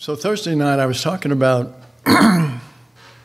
So Thursday night, I was talking about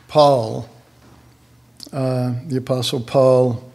Paul, uh, the Apostle Paul,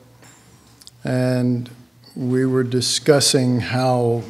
and we were discussing how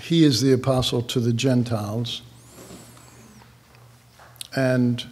he is the apostle to the Gentiles. And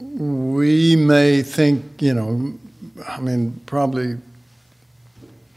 we may think, you know, I mean, probably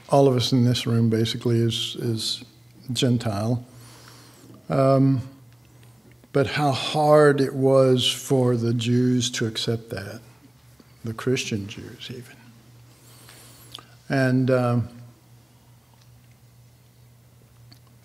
all of us in this room basically is, is Gentile. Um, but how hard it was for the Jews to accept that, the Christian Jews even. And um,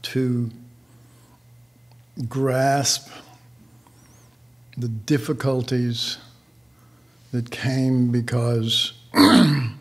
to grasp the difficulties that came because um,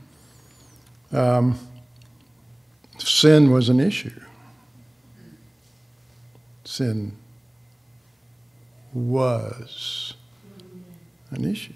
sin was an issue. Sin was an issue.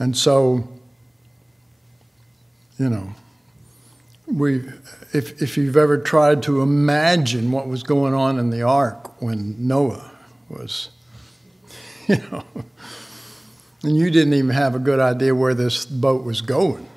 And so, you know, we, if, if you've ever tried to imagine what was going on in the ark when Noah was, you know, and you didn't even have a good idea where this boat was going.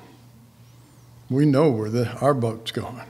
We know where the, our boat's going.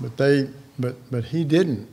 But they, but, but he didn't.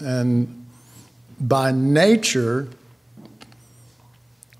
And by nature,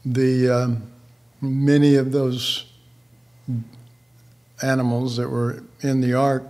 the um, many of those animals that were in the ark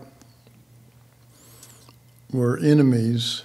were enemies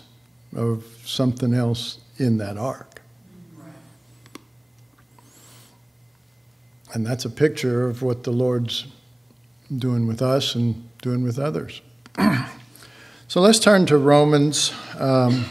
of something else in that ark. And that's a picture of what the Lord's doing with us and doing with others. so let's turn to Romans. Um,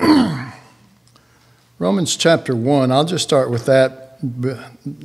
Romans chapter 1, I'll just start with that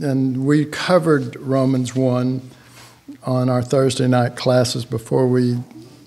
and we covered Romans 1 on our Thursday night classes before we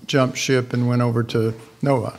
jumped ship and went over to Noah.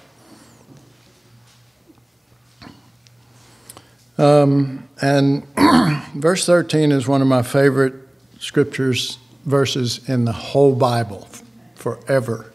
Um, and verse 13 is one of my favorite scriptures, verses in the whole Bible forever.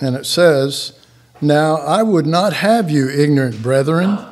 And it says, Now I would not have you, ignorant brethren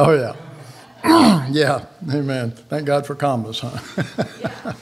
Oh, yeah. yeah, amen. Thank God for commas, huh?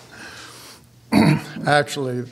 Actually,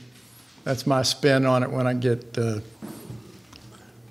that's my spin on it when I get uh,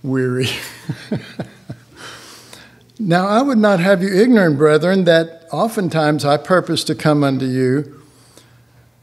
weary. now, I would not have you ignorant, brethren, that oftentimes I purpose to come unto you,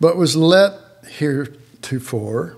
but was let heretofore,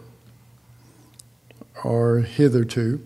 or hitherto,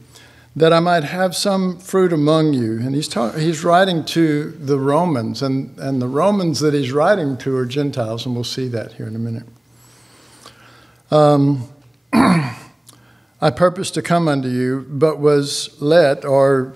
that I might have some fruit among you. And he's, talk, he's writing to the Romans, and, and the Romans that he's writing to are Gentiles, and we'll see that here in a minute. Um, I purposed to come unto you, but was let, or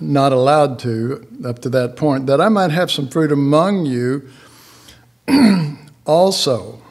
not allowed to, up to that point, that I might have some fruit among you also.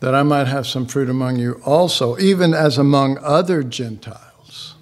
That I might have some fruit among you also, even as among other Gentiles.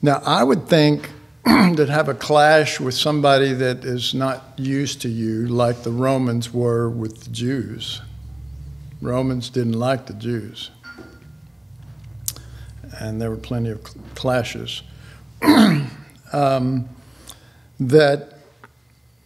Now, I would think that have a clash with somebody that is not used to you, like the Romans were with the Jews. Romans didn't like the Jews. And there were plenty of clashes. um, that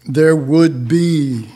there would be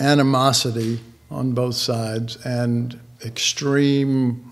animosity on both sides and extreme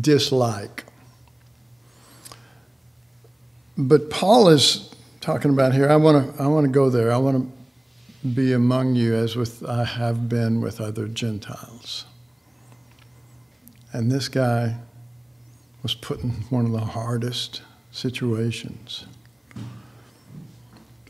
dislike but Paul is talking about here. I want to I want to go there. I want to be among you as with I have been with other Gentiles. And this guy was put in one of the hardest situations,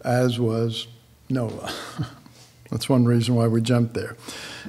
as was Noah. That's one reason why we jumped there.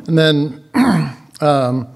And then, um,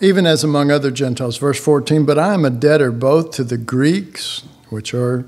even as among other Gentiles, verse 14, but I am a debtor both to the Greeks, which are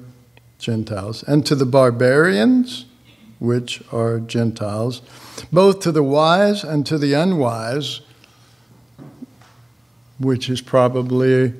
Gentiles, and to the barbarians, which are Gentiles, both to the wise and to the unwise, which is probably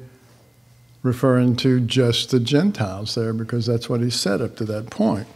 referring to just the Gentiles there because that's what he said up to that point.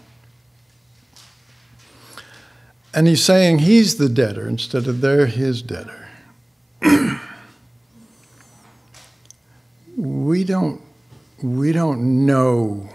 And he's saying he's the debtor instead of they're his debtor. we don't we don't know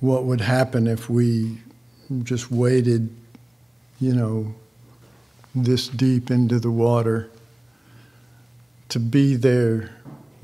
what would happen if we just waded, you know, this deep into the water to be there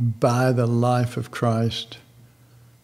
by the life of Christ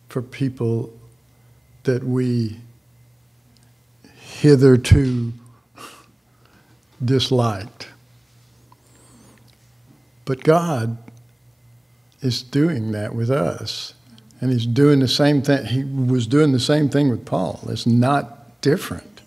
for people that we hitherto disliked. But God is doing that with us. And he's doing the same thing. He was doing the same thing with Paul. It's not different.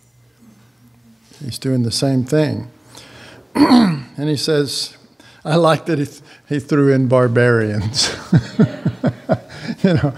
He's doing the same thing. and he says, I like that he, threw in barbarians. you know,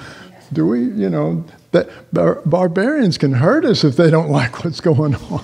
do we, you know, that bar- barbarians can hurt us if they don't like what's going on.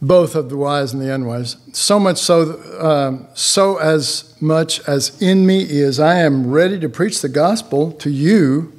Both of the wise and the unwise. So much so, um, so as much as in me is, I am ready to preach the gospel to you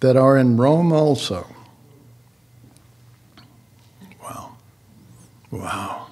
that are in Rome also. Wow. Wow.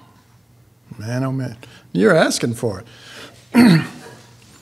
Man, oh man. You're asking for it.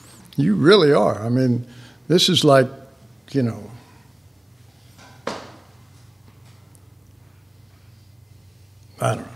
you really are. I mean, this is like, you know, I don't know.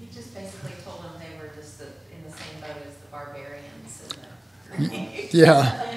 You just basically told them they were just the, in the same boat as the barbarians the. Yeah.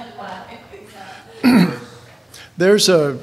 There's a,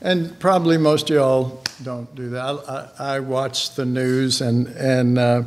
and probably most of y'all don't do that. I, I, I watch the news and and uh,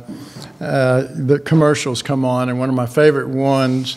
uh, the commercials come on, and one of my favorite ones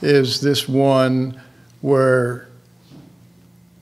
is this one where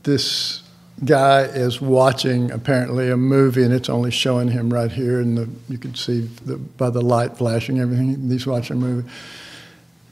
this guy is watching apparently a movie, and it's only showing him right here, and you can see the, by the light flashing everything. He's watching a movie.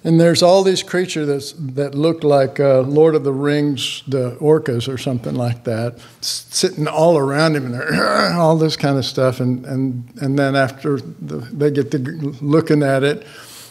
And there's all these creatures that's, that look like uh, Lord of the Rings, the orcas or something like that, sitting all around him, and they're all this kind of stuff. And, and, and then after the, they get to looking at it,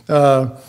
uh,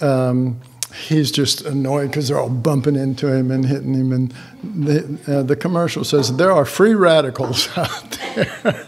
um, he's just annoyed because they're all bumping into him and hitting him. And the, uh, the commercial says there are free radicals out there,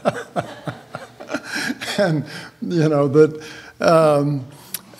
and you know that. Um,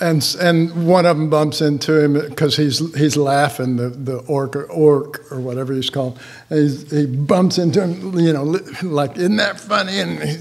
and and one of them bumps into him because he's he's laughing the the orc or, orc or whatever he's called. He bumps into him, you know, like isn't that funny? And he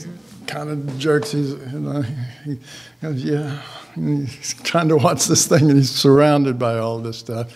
kind of jerks. He's you know, he goes yeah. And he's trying to watch this thing, and he's surrounded by all this stuff.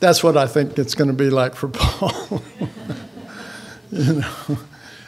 That's what I think it's going to be like for Paul. you know,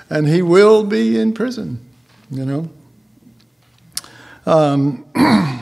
and he will be in prison. You know. Um,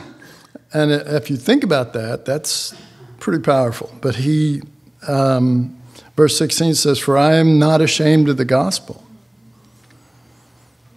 And if you think about that, that's pretty powerful. But he, um, verse 16 says, For I am not ashamed of the gospel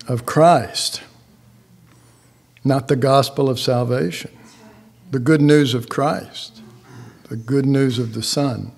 of Christ, not the gospel of salvation, the good news of Christ, the good news of the Son.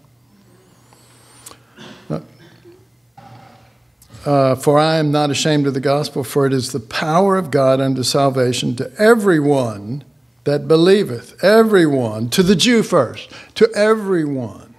Uh, for I am not ashamed of the gospel, for it is the power of God unto salvation to everyone that believeth, everyone, to the Jew first, to everyone.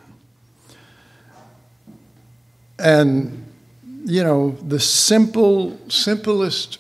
And, you know, the simple, simplest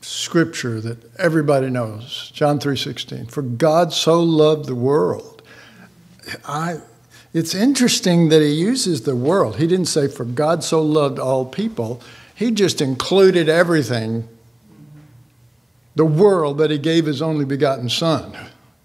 scripture that everybody knows, John 3.16, for God so loved the world. I, it's interesting that he uses the world. He didn't say, for God so loved all people. He just included everything the world that he gave his only begotten Son.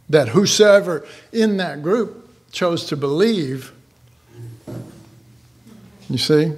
That whosoever in that group chose to believe, you see?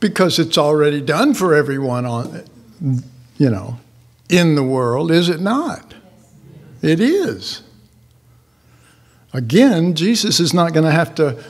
Because it's already done for everyone on, you know, in the world, is it not? It is. Again, Jesus is not going to have to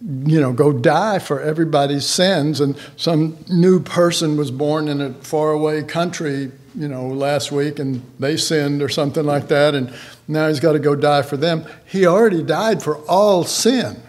you know, go die for everybody's sins. And some new person was born in a faraway country, you know, last week and they sinned or something like that. And now he's got to go die for them. He already died for all sin.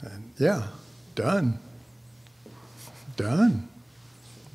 And yeah, done. Done.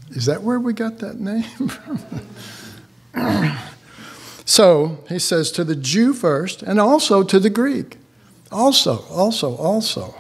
Is that where we got that name from? so he says to the Jew first and also to the Greek. Also, also, also.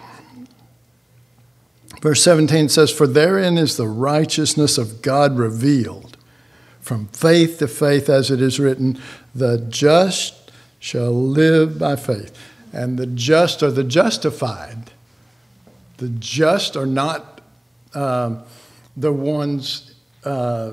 Verse 17 says, For therein is the righteousness of God revealed, from faith to faith, as it is written, the just shall live by faith. And the just are the justified. The just are not um, the ones, uh,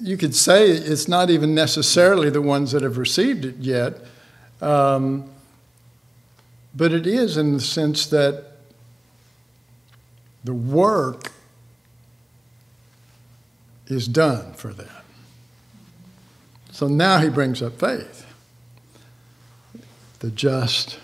you could say it's not even necessarily the ones that have received it yet, um, but it is in the sense that the work is done for them. So now he brings up faith. The just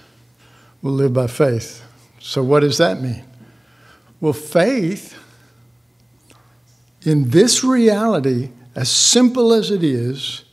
will live by faith. So, what does that mean? Well, faith in this reality, as simple as it is,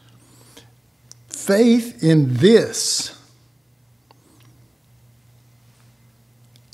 faith in this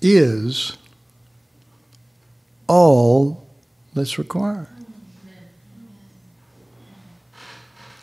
is all that's required.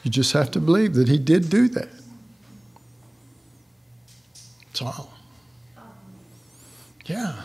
You just have to believe that he did do that. That's all. Yeah.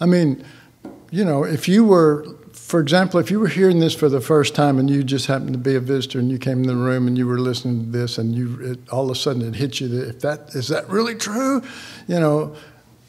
I mean, you know, if you were, for example, if you were hearing this for the first time and you just happened to be a visitor and you came in the room and you were listening to this and you it, all of a sudden it hit you that if that is that really true, you know,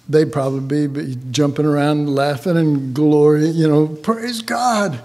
they'd probably be jumping around laughing and glory, you know, praise God.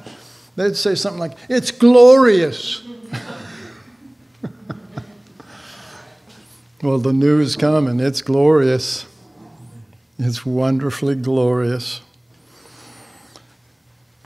They'd say something like, "It's glorious." well, the new is coming. It's glorious. It's wonderfully glorious.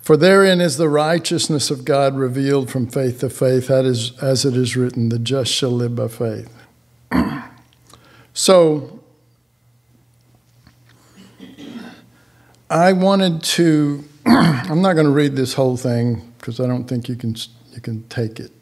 For therein is the righteousness of God revealed from faith to faith, that is, as it is written, the just shall live by faith. so, I wanted to, I'm not going to read this whole thing because I don't think you can, you can take it.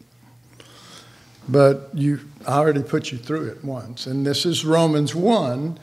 But you, I already put you through it once. And this is Romans 1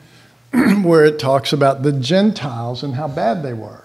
where it talks about the Gentiles and how bad they were.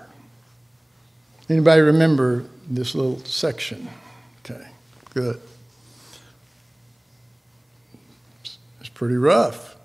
Anybody remember this little section? Okay, good. It's pretty rough.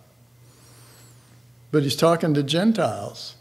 But he's talking to Gentiles.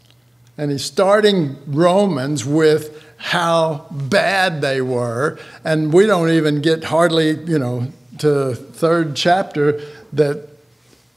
And he's starting Romans with how bad they were. And we don't even get hardly, you know, to third chapter that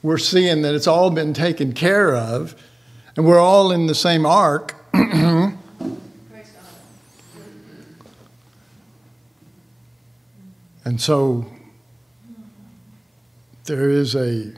we're seeing that it's all been taken care of, and we're all in the same ark. and so there is a,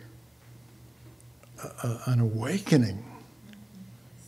a, an awakening,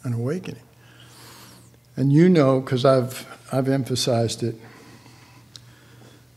an awakening. And you know, because I've, I've emphasized it,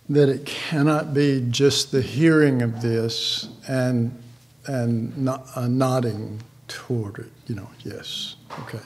that it cannot be just the hearing of this and and nodding toward it, you know, yes, okay.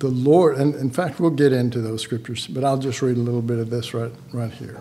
The Lord, and in fact, we'll get into those scriptures, but I'll just read a little bit of this right, right here.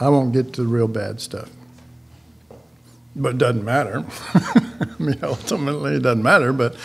I won't get to the real bad stuff. But it doesn't matter. I mean, ultimately, it doesn't matter, but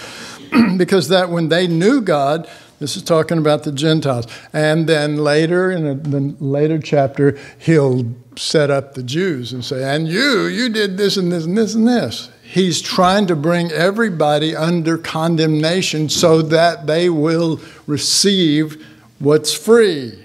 because that when they knew God, this is talking about the Gentiles. And then later, in a, the later chapter, he'll set up the Jews and say, And you, you did this and this and this and this. He's trying to bring everybody under condemnation so that they will receive what's free.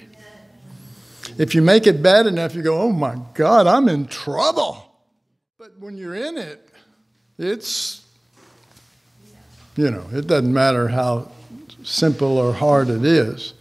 If you make it bad enough, you go, Oh my God, I'm in trouble. But when you're in it, it's, you know, it doesn't matter how simple or hard it is,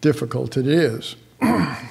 difficult it is.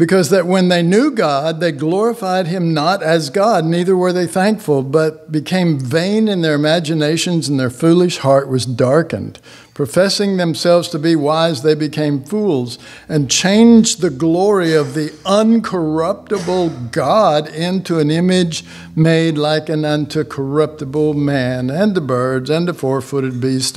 because that when they knew God, they glorified him not as God, neither were they thankful, but became vain in their imaginations, and their foolish heart was darkened. Professing themselves to be wise, they became fools and changed the glory of the uncorruptible God into an image made like an unto corruptible man, and the birds, and the four footed beast,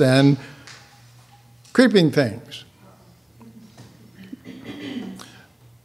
and creeping things.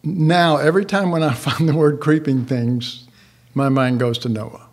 Now, every time when I find the word creeping things, my mind goes to Noah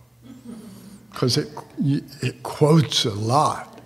because it, it quotes a lot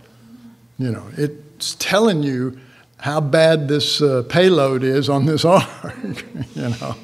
You know, it's telling you how bad this uh, payload is on this ark. you know,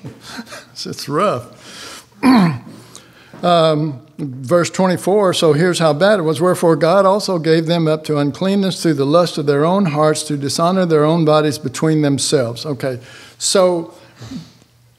it's, rough. um, verse 24 so here's how bad it was wherefore god also gave them up to uncleanness through the lust of their own hearts to dishonor their own bodies between themselves okay so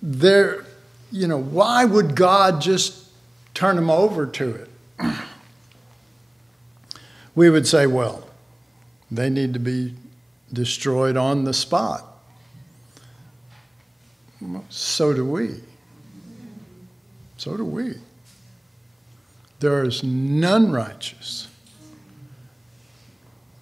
there you know why would god just turn them over to it? We would say well they need to be destroyed on the spot. So do we. So do we. There is none righteous.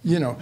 You know,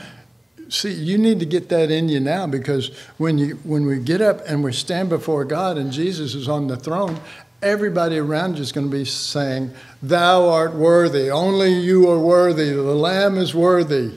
see, you need to get that in you now because when, you, when we get up and we stand before God and Jesus is on the throne, everybody around you is going to be saying, Thou art worthy. Only you are worthy. The Lamb is worthy.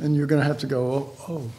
And you're going to have to go, Oh, oh.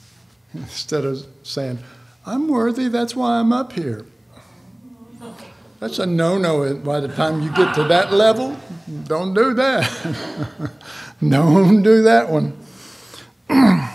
Instead of saying, I'm worthy. That's why I'm up here. That's a no no by the time you get to that level. Don't do that. Don't do that one.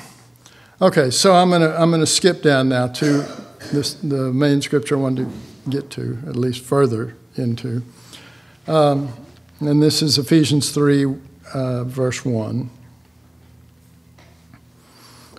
okay, so I'm going to I'm gonna skip down now to this, the main scripture I wanted to get to, at least further into. Um, and this is Ephesians 3, uh, verse 1.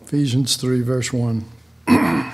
Ephesians 3, verse 1.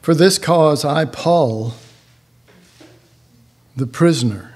For this cause I, Paul, the prisoner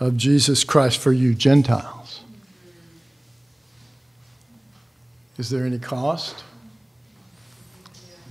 of Jesus Christ for you Gentiles. Is there any cost?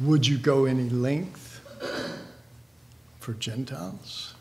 Would you go any length for Gentiles?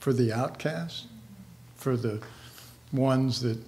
For the outcast? For the ones that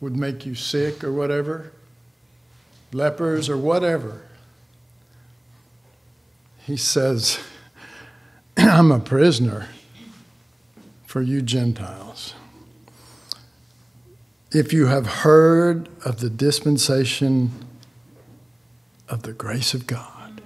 would make you sick or whatever? Lepers or whatever? he says, I'm a prisoner for you Gentiles. If you have heard of the dispensation of the grace of God,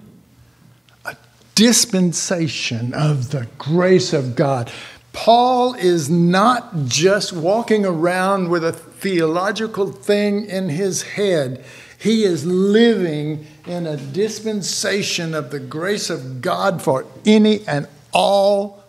a dispensation of the grace of God. Paul is not just walking around with a theological thing in his head. He is living in a dispensation of the grace of God for any and all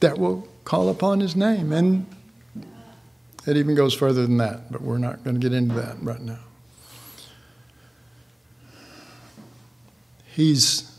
that will call upon his name. And it even goes further than that, but we're not going to get into that right now. He's,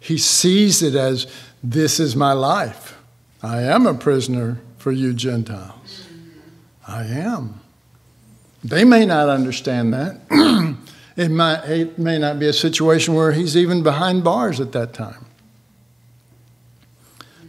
he sees it as this is my life. I am a prisoner for you Gentiles. I am. They may not understand that. it, might, it may not be a situation where he's even behind bars at that time.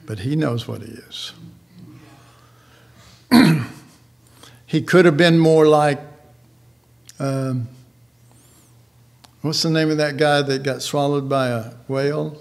But he knows what he is. he could have been more like, um, what's the name of that guy that got swallowed by a whale?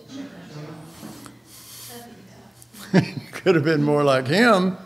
could have been more like him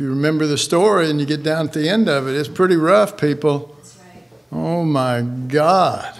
if you remember the story and you get down to the end of it, it's pretty rough, people. Right. Oh my God.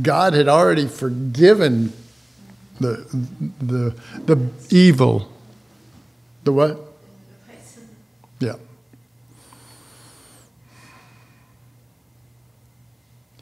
God had already forgiven the, the, the evil. The what? Yeah.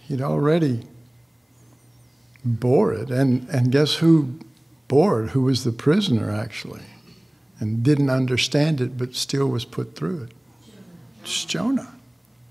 He'd already bore it. And, and guess who bore it? Who was the prisoner, actually? and didn't understand it, but still was put through it. It's Jonah.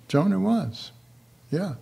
Jonah was. Yeah.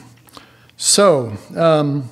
so, um,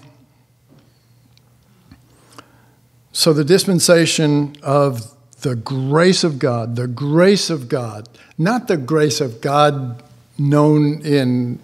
so the dispensation of the grace of God, the grace of God, not the grace of God known in,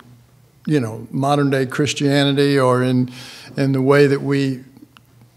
you know, modern day Christianity or in, in the way that we,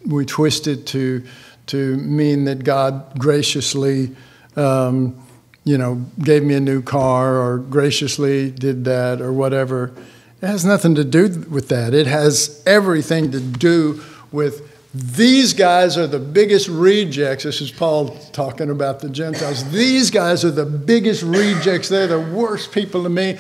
we twist it to to mean that God graciously, um, you know, gave me a new car or graciously did that or whatever. It has nothing to do with that. It has everything to do with these guys are the biggest rejects. This is Paul talking about the Gentiles. These guys are the biggest rejects. They're the worst people to me.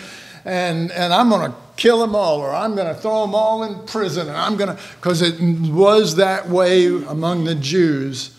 And, and I'm going to kill them all, or I'm going to throw them all in prison, and I'm going to, because it was that way among the Jews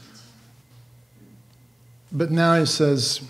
but now he says,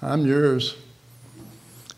I'm yours,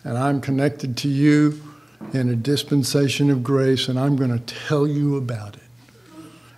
and I'm connected to you in a dispensation of grace, and I'm going to tell you about it.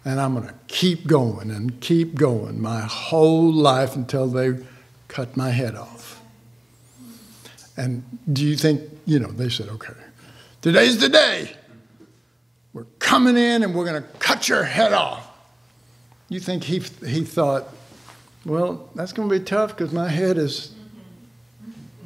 And I'm going to keep going and keep going my whole life until they cut my head off. And do you think, you know, they said, okay, today's the day. We're coming in and we're going to cut your head off. You think he, he thought, well, that's going to be tough because my head is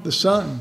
the sun.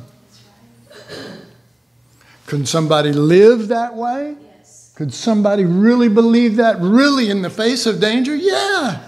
Could somebody live that way? Yes. Could somebody really believe that, really in the face of danger? Yeah.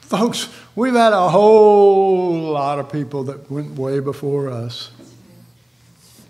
Folks, we've had a whole lot of people that went way before us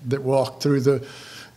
that walked through the,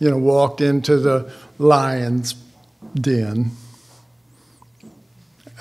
you know, walked into the lion's den.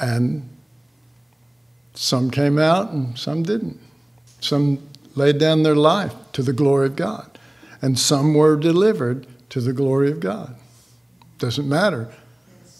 And some came out and some didn't. Some laid down their life to the glory of God, and some were delivered to the glory of God. Doesn't matter.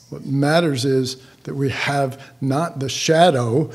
What matters is that we have not the shadow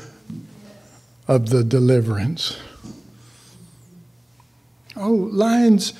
of the deliverance. Oh, lions,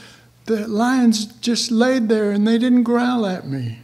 the lions just laid there and they didn't growl at me.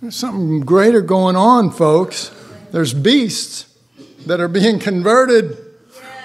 There's something greater going on, folks. There's beasts that are being converted.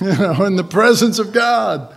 you know, in the presence of God.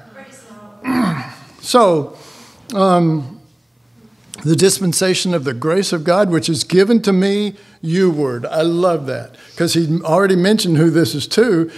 so, um, the dispensation of the grace of God, which is given to me, you word. I love that because he already mentioned who this is to,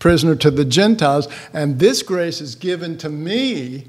prisoner to the Gentiles, and this grace is given to me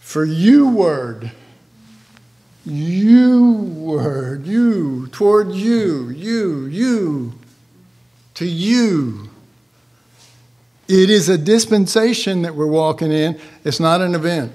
for you word. You word, you, toward you, you, you, to you. It is a dispensation that we're walking in, it's not an event.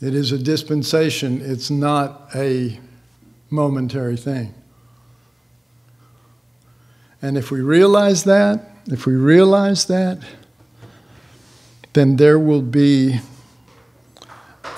It is a dispensation, it's not a momentary thing. And if we realize that, if we realize that, then there will be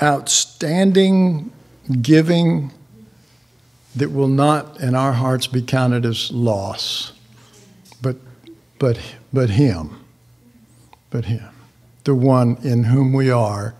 outstanding giving that will not in our hearts be counted as loss, but, but, but Him, but Him, the one in whom we are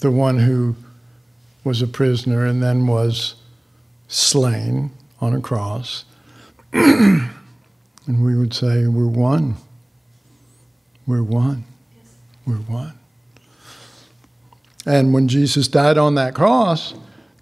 the one who was a prisoner and then was slain on a cross. and we would say, We're one. We're one. We're one. And when Jesus died on that cross,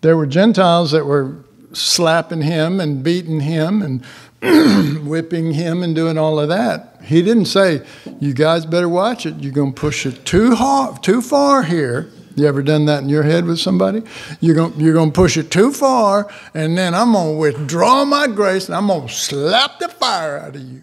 there were Gentiles that were slapping him and beating him and whipping him and doing all of that. He didn't say, You guys better watch it. You're going to push it too hard, too far here you ever done that in your head with somebody? You're going you're to push it too far, and then I'm going to withdraw my grace and I'm going to slap the fire out of you.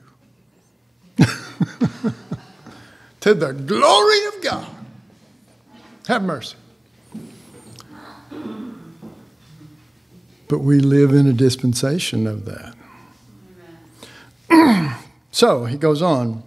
to the glory of God. Have mercy. But we live in a dispensation of that. so he goes on.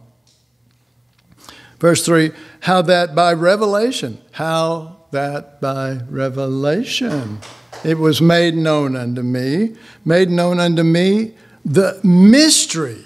Verse 3 How that by revelation, how that by revelation it was made known unto me, made known unto me the mystery.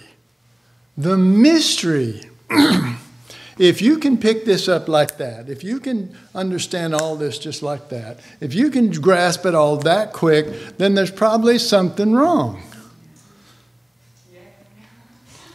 The mystery. if you can pick this up like that, if you can understand all this just like that, if you can grasp it all that quick, then there's probably something wrong.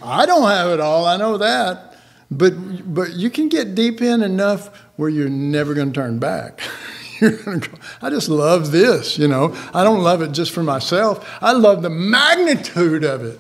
I don't have it all, I know that. But, but you can get deep in enough where you're never going to turn back. go, I just love this, you know. I don't love it just for myself. I love the magnitude of it.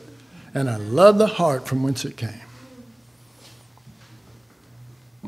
And I love the heart from whence it came.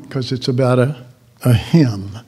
Because it's about a, a Him,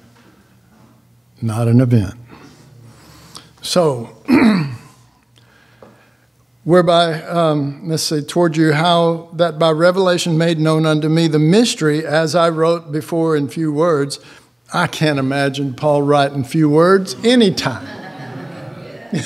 not an event. So, whereby, um, let's say, toward you, how that by revelation made known unto me the mystery, as I wrote before in few words. I can't imagine Paul writing few words anytime.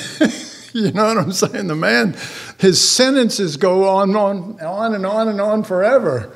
you know what I'm saying? The man, his sentences go on, on, on and on and on forever.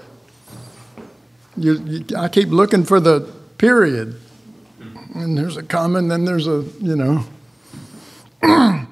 You, you, I keep looking for the period. And there's a comma, and then there's a, you know.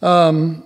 um,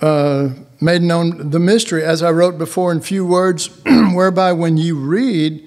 uh, made known the mystery, as I wrote before in few words, whereby when you read,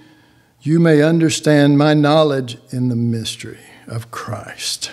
you may understand my knowledge in the mystery of Christ.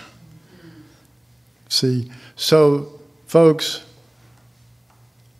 See, so folks,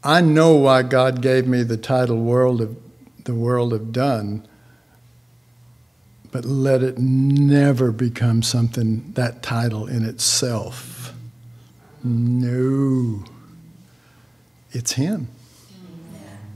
I know why God gave me the title world of the world of done, but let it never become something that title in itself. No. It's him.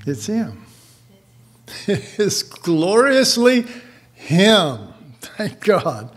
It's him. It's gloriously him. Thank God.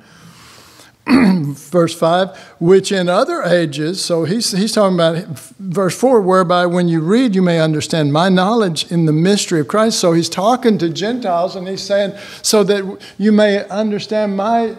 verse 5, which in other ages, so he's, he's talking about verse 4, whereby when you read, you may understand my knowledge in the mystery of Christ. So he's talking to Gentiles and he's saying, so that you may understand my,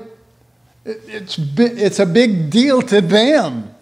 it's, it's a big deal to them.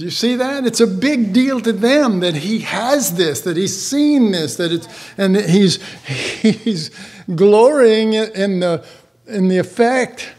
Do you see that? It's a big deal to them that he has this, that he's seen this, that it's, and he's, he's glorying in the, in the effect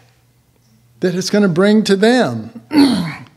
that it's going to bring to them.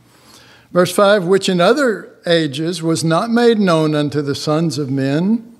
Verse 5 Which in other ages was not made known unto the sons of men,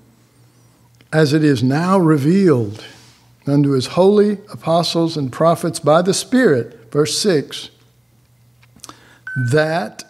as it is now revealed unto his holy apostles and prophets by the Spirit. Verse 6 That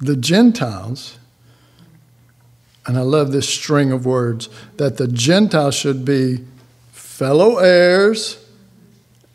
the Gentiles, and I love this string of words, that the Gentiles should be fellow heirs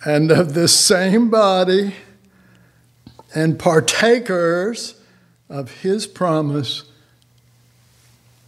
and of the same body and partakers of his promise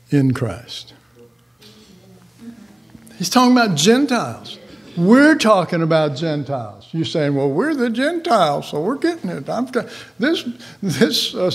in Christ. He's talking about Gentiles. We're talking about Gentiles. You're saying, well, we're the Gentiles, so we're getting it. I'm this this uh,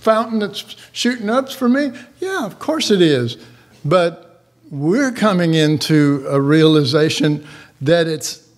fountain that's shooting up for me. Yeah, of course it is. But we're coming into a realization that it's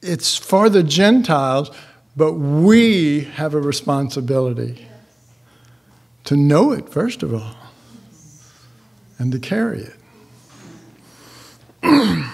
it's for the Gentiles, but we have a responsibility to know it, first of all, and to carry it.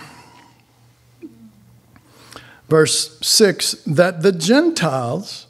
Verse 6 that the Gentiles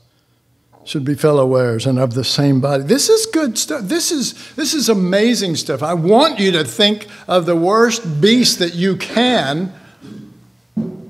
should be fellow heirs and of the same body. This is good stuff. This is, this is amazing stuff. I want you to think of the worst beast that you can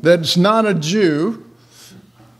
that's not a Jew,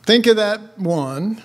think of that one.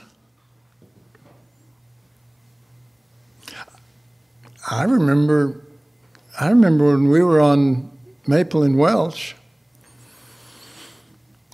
I remember, I remember when we were on Maple and Welch,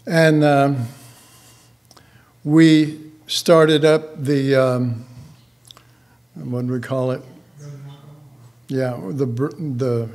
and um, we started up the um, what do we call it? Yeah, the the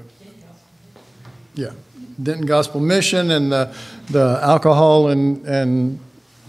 yeah Denton Gospel Mission and the, the alcohol and, and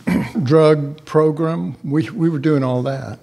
drug program. We, we were doing all that.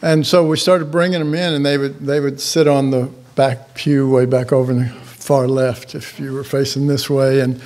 And so we started bringing them in, and they would, they would sit on the back pew way back over in the far left if you were facing this way. And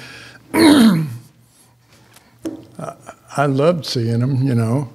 I loved seeing them, you know.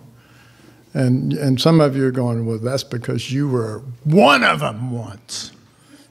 And, and some of you are going, well, that's because you were one of them once.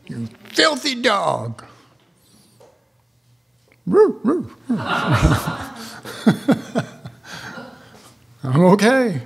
You filthy dog. I'm okay.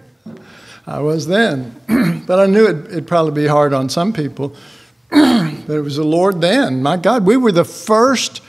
I was then. but I knew it, it'd probably be hard on some people. but it was the Lord then. My God, we were the first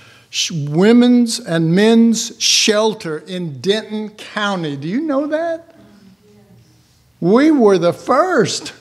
women's and men's shelter in Denton County. Do you know that? We were the first.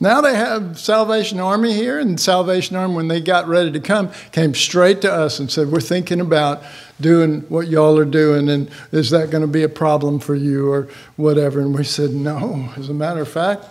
Now they have Salvation Army here, and Salvation Army, when they got ready to come, came straight to us and said, We're thinking about doing what y'all are doing, and is that going to be a problem for you or whatever? And we said, No. As a matter of fact,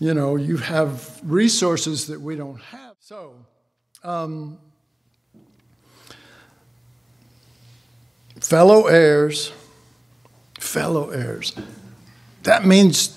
you know, you have resources that we don't have. So, um, fellow heirs, fellow heirs. That means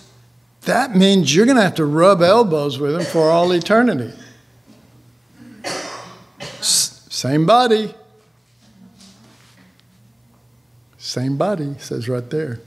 that means you're going to have to rub elbows with him for all eternity. S- same body. Same body, says right there.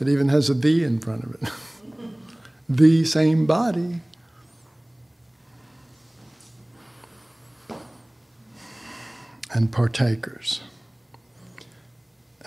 It even has a the in front of it. the same body. And partakers.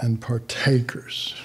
And partakers.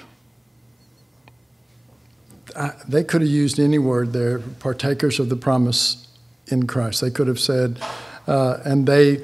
I, they could have used any word there, partakers of the promise in Christ. They could have said, uh, and they,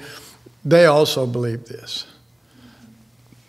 they also believed this.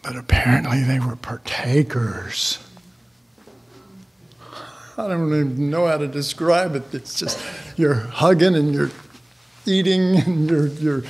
But apparently they were partakers. I don't even know how to describe it. It's just you're hugging and you're eating and you're, you're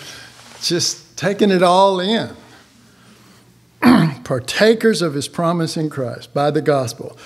just taking it all in. Partakers of his promise in Christ by the gospel,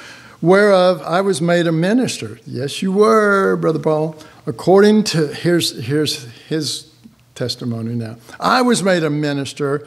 whereof I was made a minister. Yes, you were, Brother Paul. According to, here's, here's his testimony now. I was made a minister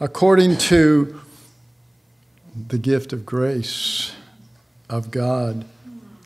according to the gift of grace of God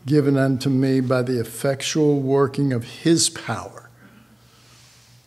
given unto me by the effectual working of his power.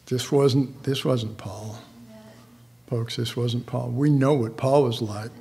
This wasn't, this wasn't Paul. Folks, this wasn't Paul. We know what Paul was like.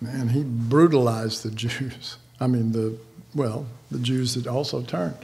Man, he brutalized the Jews. I mean, the, well, the Jews that also turned.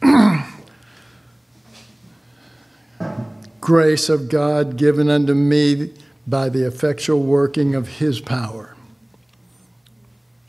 Grace of God given unto me by the effectual working of his power.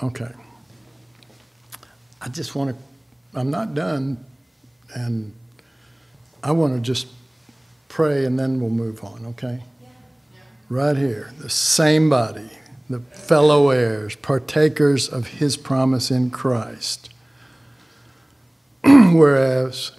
Okay. I just want to, I'm not done, and I want to just pray and then we'll move on, okay? Right here, the same body, the fellow heirs, partakers of his promise in Christ. Whereas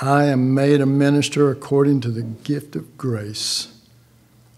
I am made a minister according to the gift of grace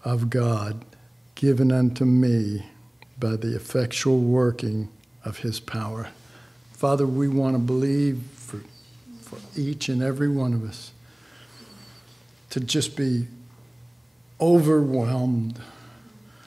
of God given unto me by the effectual working of his power. Father, we want to believe for, for each and every one of us to just be overwhelmed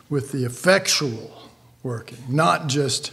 with the effectual working, not just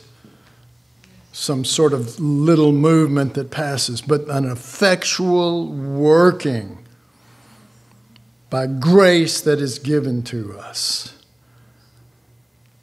some sort of little movement that passes, but an effectual working by grace that is given to us.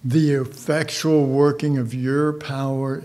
The effectual working of your power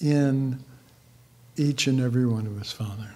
in each and every one of us, Father,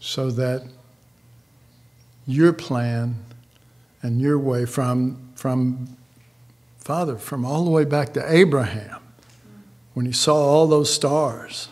so that your plan and your way from, from Father, from all the way back to Abraham, when he saw all those stars,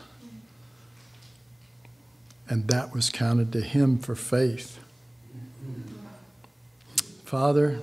and that was counted to him for faith. Father,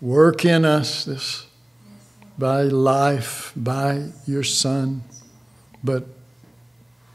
work in us this by life, by your Son, but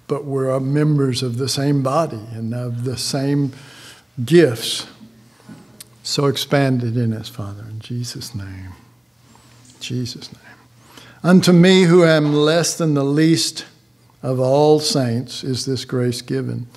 but we're members of the same body and of the same gifts. So expanded in us, Father, in Jesus' name. Jesus' name. Unto me, who am less than the least of all saints, is this grace given.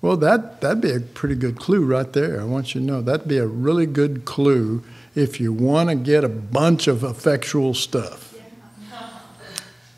Well, that, that'd be a pretty good clue right there. I want you to know that'd be a really good clue if you want to get a bunch of effectual stuff.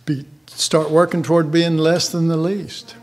Be, start working toward being less than the least.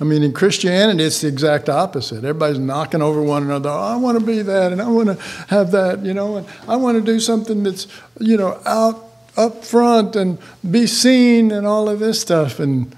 I mean, in Christianity, it's the exact opposite. Everybody's knocking over one another. Oh, I want to be that, and I want to have that, you know, and I want to do something that's, you know, out up front and be seen and all of this stuff. And,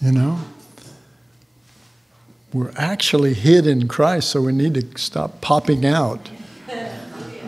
you know, we're actually hid in Christ, so we need to stop popping out.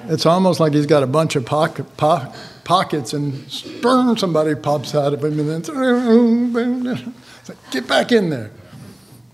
It's almost like he's got a bunch of pocket, po- pockets and somebody pops out of him and then get back in there.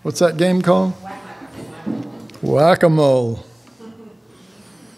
What's that game called? Whack a mole.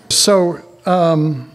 So, um,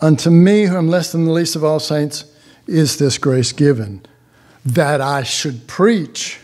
unto me, who am less than the least of all saints, is this grace given that I should preach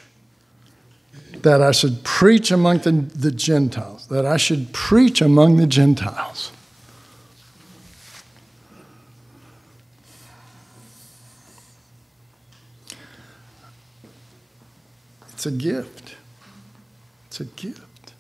that I should preach among the, the Gentiles, that I should preach among the Gentiles. It's a gift. It's a gift.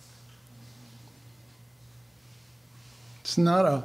It's not a,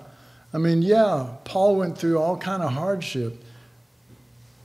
I mean, yeah, Paul went through all kind of hardship.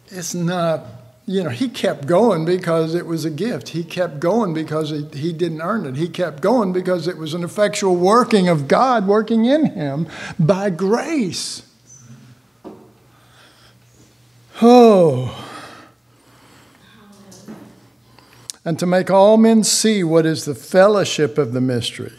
It's not you know, he kept going because it was a gift. He kept going because he, he didn't earn it. He kept going because it was an effectual working of God working in him by grace. Oh. And to make all men see what is the fellowship of the mystery.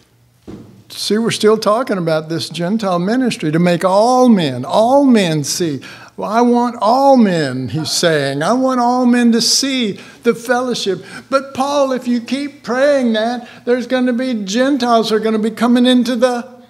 see, we're still talking about this Gentile ministry to make all men, all men see. Well, I want all men, he's saying. I want all men to see the fellowship. But, Paul, if you keep praying that, there's going to be Gentiles are going to be coming into the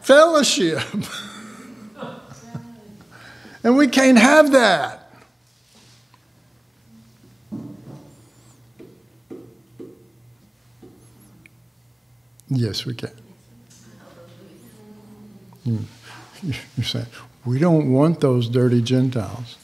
fellowship. and we can't have that. Yes, we can. Hmm. You, you say, we don't want those dirty Gentiles.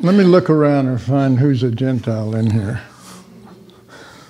Let me look around and find who's a Gentile in here.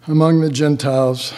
among the Gentiles,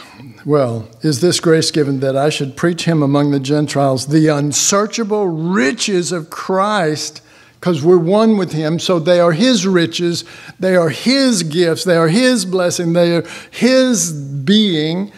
well, is this grace given that I should preach him among the Gentiles the unsearchable riches of Christ because we're one with Him. So they are His riches, they are His gifts, they are His blessing, they are His being.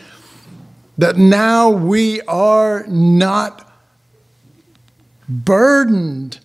That now we are not burdened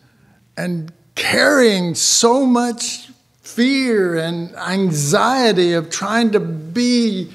and carrying so much fear and anxiety of trying to be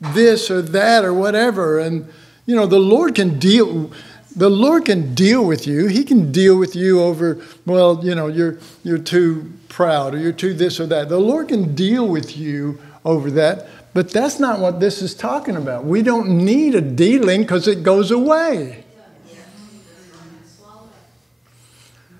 this or that or whatever. And, you know, the Lord can deal the Lord can deal with you. He can deal with you over, well, you know, you're, you're too proud or you're too this or that. The Lord can deal with you over that, but that's not what this is talking about. We don't need a dealing because it goes away.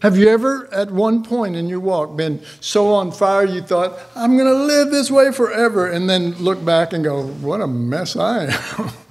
Have you ever, at one point in your walk, been so on fire you thought, I'm going to live this way forever, and then look back and go, what a mess I am?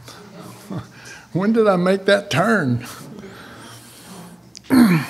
When did I make that turn?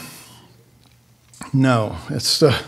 no, it's, uh,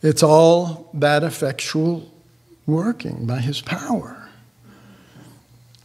it's all that effectual working by His power.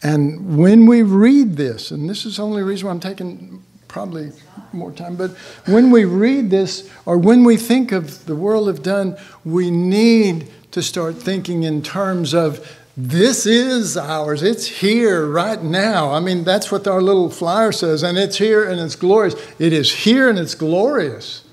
And when we read this, and this is the only reason why I'm taking probably more time, but when we read this or when we think of the world of done, we need to start thinking in terms of this is ours. It's here right now. I mean, that's what our little flyer says, and it's here and it's glorious. It is here and it's glorious.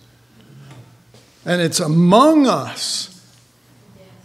And it's among us.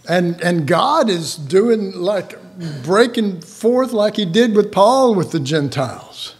And, and God is doing like breaking forth like he did with Paul with the Gentiles.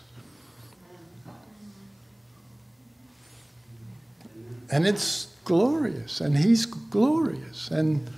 And it's glorious, and he's glorious. And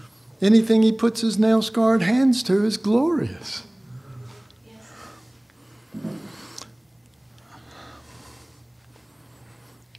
Anything he puts his nail scarred hands to is glorious.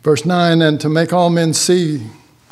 Verse 9, and to make all men see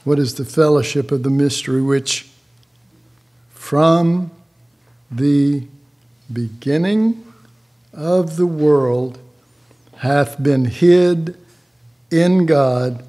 what is the fellowship of the mystery which from the beginning of the world hath been hid in God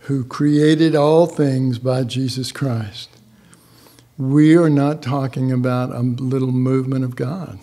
who created all things by Jesus Christ we are not talking about a little movement of God.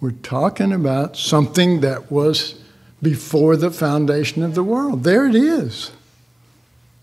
We're talking about something that was before the foundation of the world. There it is.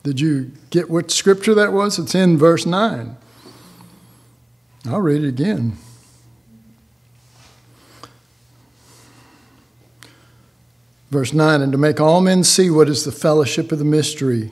Did you get what scripture that was? It's in verse 9. I'll read it again. Verse 9, and to make all men see what is the fellowship of the mystery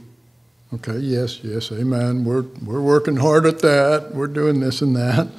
Okay, yes, yes, amen. We're, we're working hard at that. We're doing this and that.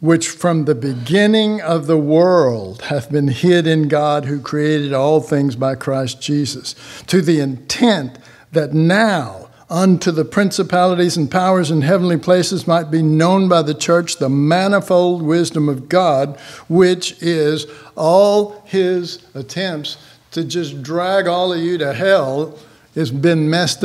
Which from the beginning of the world hath been hid in God who created all things by Christ Jesus, to the intent that now unto the principalities and powers in heavenly places might be known by the church the manifold wisdom of God, which is all his attempts to just drag all of you to hell it's been messed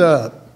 up.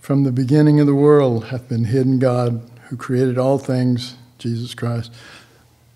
From the beginning of the world hath been hidden God who created all things, Jesus Christ,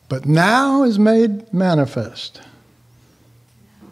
but now is made manifest,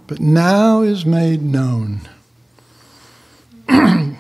but now is made known.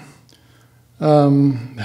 um,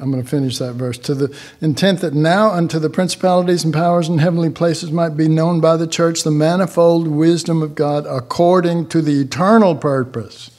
I'm going to finish that verse. To the intent that now unto the principalities and powers in heavenly places might be known by the church the manifold wisdom of God according to the eternal purpose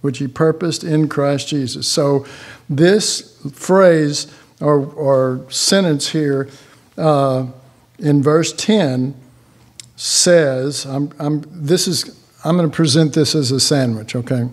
which he purposed in Christ Jesus. So, this phrase or, or sentence here uh, in verse 10 says, I'm, I'm, this is, I'm going to present this as a sandwich, okay?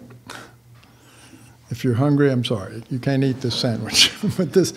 If you're hungry, I'm sorry. You can't eat this sandwich. but this,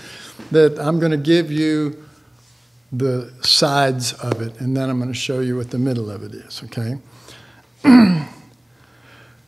that I'm going to give you the sides of it, and then I'm going to show you what the middle of it is, okay?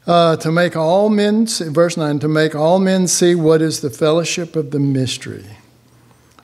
uh, to make all men, see, verse 9, to make all men see what is the fellowship of the mystery.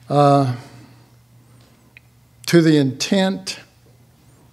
Uh, to the intent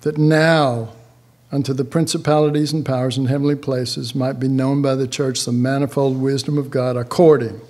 that now unto the principalities and powers in heavenly places might be known by the church the manifold wisdom of God according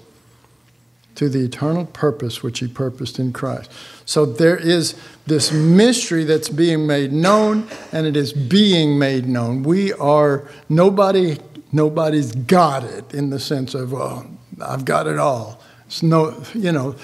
to the eternal purpose which he purposed in Christ. So there is this mystery that's being made known and it is being made known. We are nobody nobody's got it in the sense of well, I've got it all. It's no, you know,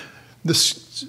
this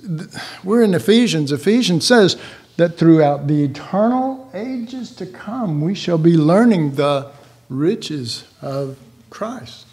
we're in Ephesians. Ephesians says that throughout the eternal ages to come, we shall be learning the riches of Christ,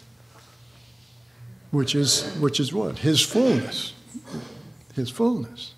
which is, which is what? His fullness. His fullness.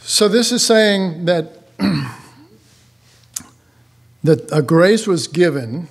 So this is saying that, that a grace was given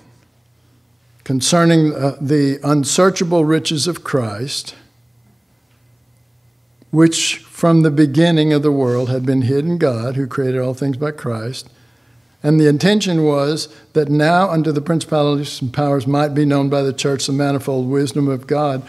concerning uh, the unsearchable riches of Christ which from the beginning of the world had been hidden God, who created all things by Christ. And the intention was that now, unto the principalities and powers, might be known by the church the manifold wisdom of God.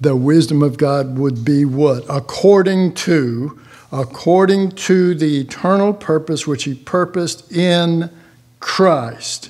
The wisdom of God would be what? According to, according to the eternal purpose which He purposed in Christ,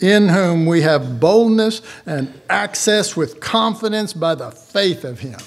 in whom we have boldness and access with confidence by the faith of Him.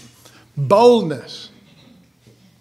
Boldness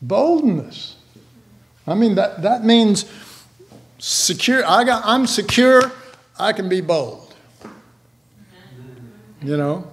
boldness. I mean, that, that means secure. I got, I'm secure, I can be bold. You know?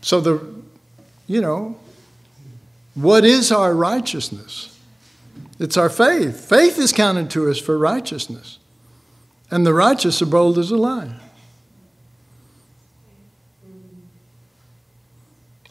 So, the, you know, what is our righteousness? It's our faith. Faith is counted to us for righteousness. And the righteous are bold as a lion.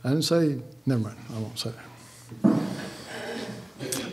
I didn't say, never mind, I won't say that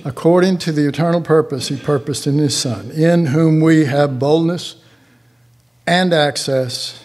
according to the eternal purpose he purposed in his Son, in whom we have boldness and access.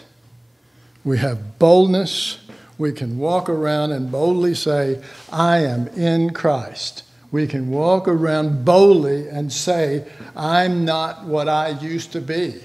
We have boldness. We can walk around and boldly say, I am in Christ. We can walk around boldly and say, I'm not what I used to be.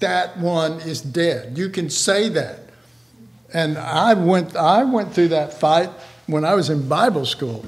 That one is dead. You can say that. And I went, I went through that fight when I was in Bible school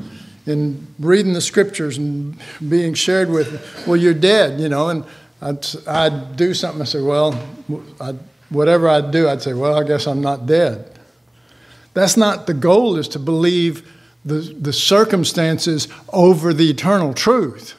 in reading the scriptures and being shared with, well, you're dead, you know, and I'd, I'd do something. I'd say, well, I'd, whatever I'd do, I'd say, well, I guess I'm not dead. That's not the goal, is to believe the, the circumstances over the eternal truth.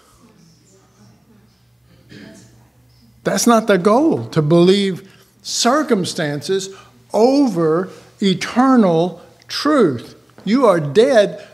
That's not the goal, to believe circumstances over eternal truth. You are dead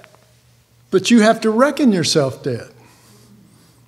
but you have to reckon yourself dead.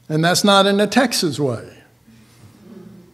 And that's not in a Texas way.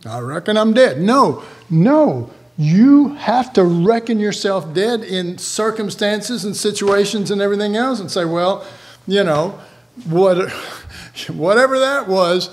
I reckon I'm dead. No, no. You have to reckon yourself dead in circumstances and situations and everything else and say, well, you know, what, whatever that was,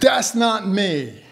that's not me.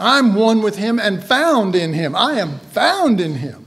I'm one with him and found in him. I am found in him.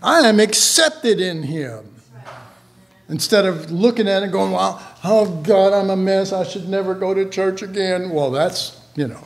I am accepted in him. Instead of looking at it and going, well, oh God, I'm a mess. I should never go to church again. Well, that's, you know,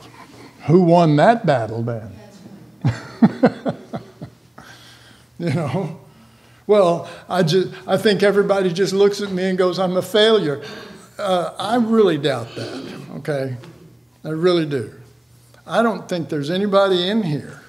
who won that battle then? you know? Well, I just I think everybody just looks at me and goes, I'm a failure. Uh, I really doubt that, okay? I really do. I don't think there's anybody in here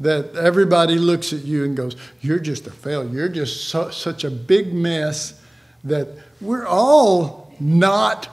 that everybody looks at you and goes, You're just a failure. You're just so, such a big mess that we're all not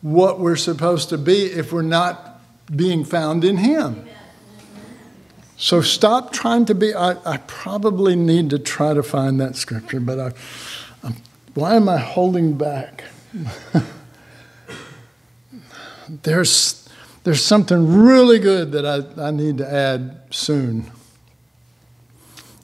what we're supposed to be if we're not being found in Him. So stop trying to be. I, I probably need to try to find that scripture, but I, I'm, why am I holding back? there's, there's something really good that I, I need to add soon.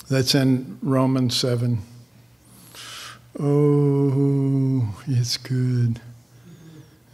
That's in Romans 7 Oh, it's good.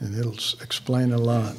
And it'll explain a lot.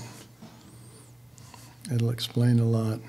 It'll explain a lot.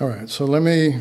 All right, so let me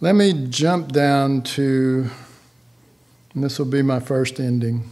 let me jump down to and this will be my first ending.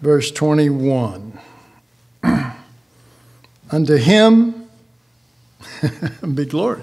Verse 21. Unto him be glory.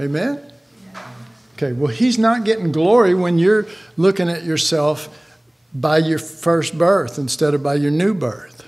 Amen? Okay, well, he's not getting glory when you're looking at yourself by your first birth instead of by your new birth.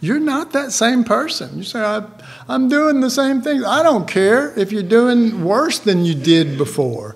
You're not that same person. You say, I, am doing the same things. I don't care if you're doing worse than you did before.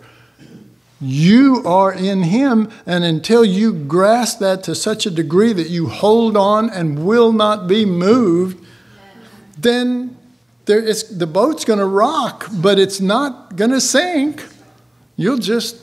You are in Him, and until you grasp that to such a degree that you hold on and will not be moved, then the boat's going to rock, but it's not going to sink. You'll just,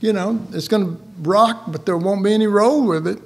you know, it's going to rock, but there won't be any roll with it.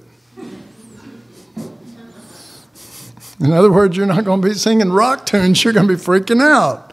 In other words, you're not going to be singing rock tunes, you're going to be freaking out.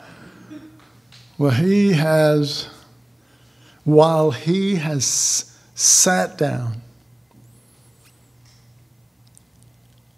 Well, he has, while he has sat down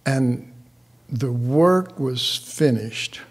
and the work was finished,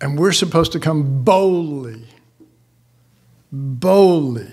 and we're supposed to come boldly, boldly,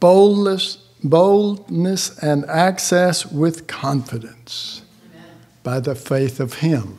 boldness, boldness and access with confidence Amen. by the faith of Him.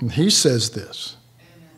And He says this. Amen.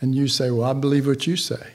And you say, Well, I believe what you say.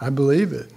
I believe it.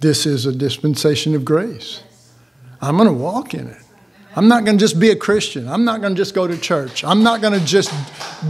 This is a dispensation of grace. I'm going to walk in it. I'm not going to just be a Christian. I'm not going to just go to church. I'm not going to just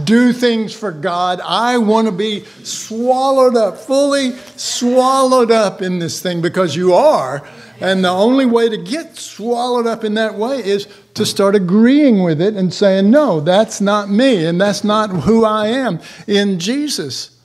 do things for God. I want to be swallowed up, fully swallowed up in this thing because you are. And the only way to get swallowed up in that way is to start agreeing with it and saying, no, that's not me and that's not who I am in Jesus.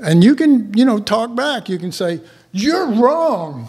And you can, you know, talk back. You can say, you're wrong.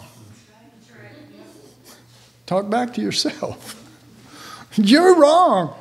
Talk back to yourself. You're wrong.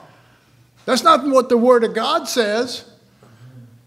That's not what the Word of God says.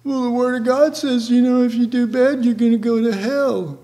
Well, the Word of God says, you know, if you do bad, you're going to go to hell.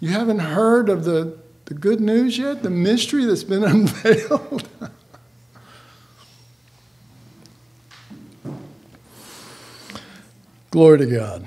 You haven't heard of the, the good news yet, the mystery that's been unveiled. Glory to God.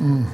Mm.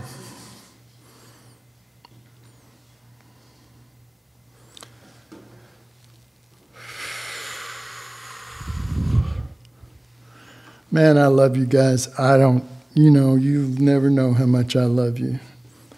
Man, I love you guys. I don't, you know, you never know how much I love you.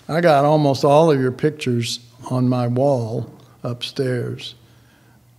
I got almost all of your pictures on my wall upstairs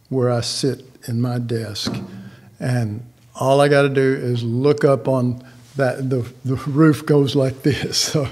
where I sit in my desk. And all I got to do is look up on that, the, the roof goes like this. So,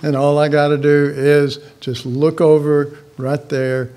and all I got to do is just look over right there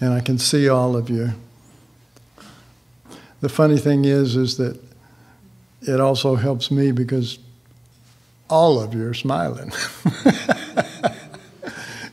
and I can see all of you. The funny thing is, is that it also helps me because all of you are smiling.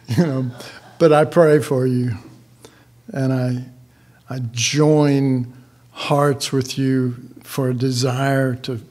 you know, but I pray for you and I, I join hearts with you for a desire to,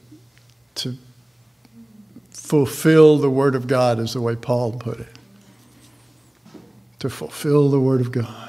to fulfill the Word of God, is the way Paul put it. To fulfill the Word of God.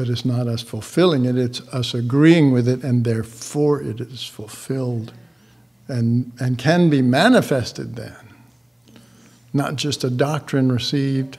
But it's not us fulfilling it, it's us agreeing with it, and therefore it is fulfilled and, and can be manifested then. Not just a doctrine received.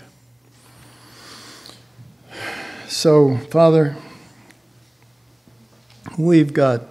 So, Father, we've got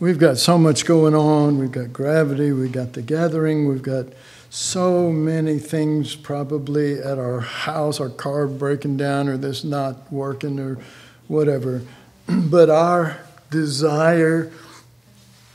we've got so much going on. We've got gravity, we've got the gathering, we've got so many things probably at our house, our car breaking down or this not working or whatever. but our desire,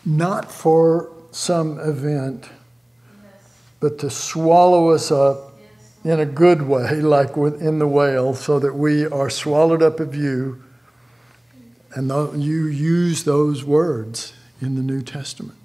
not for some event, but to swallow us up in a good way, like in the whale, so that we are swallowed up of you. And you use those words in the New Testament.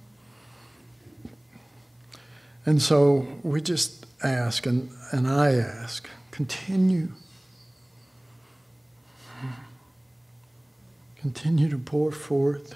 And so we just ask, and, and I ask, continue. continue to pour forth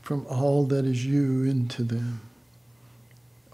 from all that is you into them.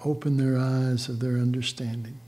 Open their eyes of their understanding.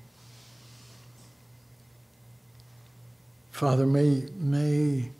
Father, may, may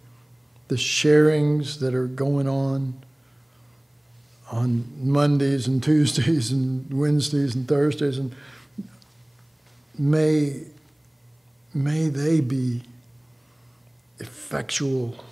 the sharings that are going on on Mondays and Tuesdays and Wednesdays and Thursdays and may may they be effectual.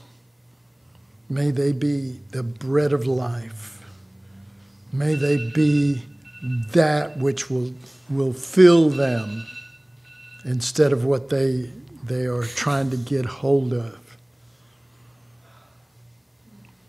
May they be the bread of life. May they be that which will will fill them instead of what they they are trying to get hold of.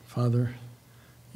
Father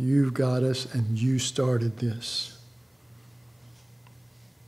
You've got us, and you started this.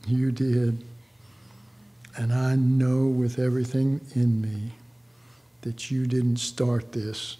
You did. And I know with everything in me that you didn't start this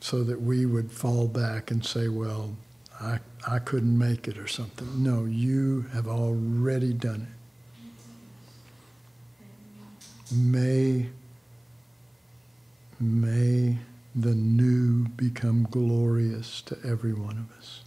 so that we would fall back and say, well, I, I couldn't make it or something. No, you have already done it. May, may the new become glorious to every one of us.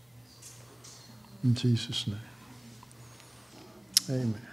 In Jesus' name. Amen.